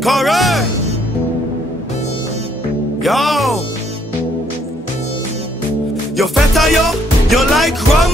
Correct. Yo. You feta yo, you like rum.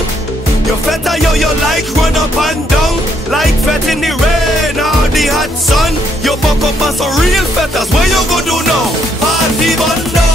You feta yo, you like run up and down. Like fet in the rain or the hot sun. You buck up on some real fetas. Where you go do now? Party bundle.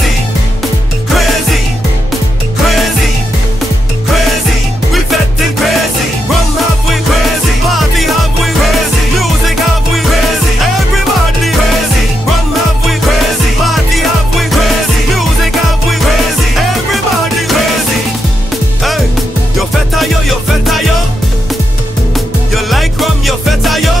Like rum, you feta yo.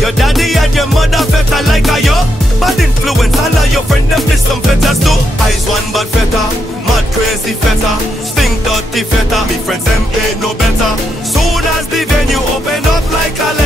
Your daddy and your mother feta like a yo. Bad influence, all of your friend them miss some fetas too. Eyes one bad feta, mad crazy feta, stink dirty feta. Me friends them ain't no better. Soon as the venue open up like a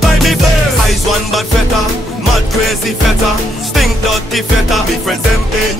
by me face. Eyes one bad feta, mad crazy feta, stink dirty feta. Me friends them ain't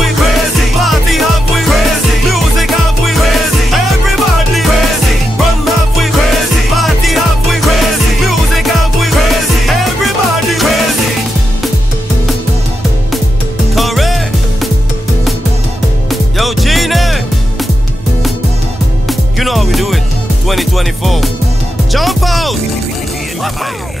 2024. Jump out.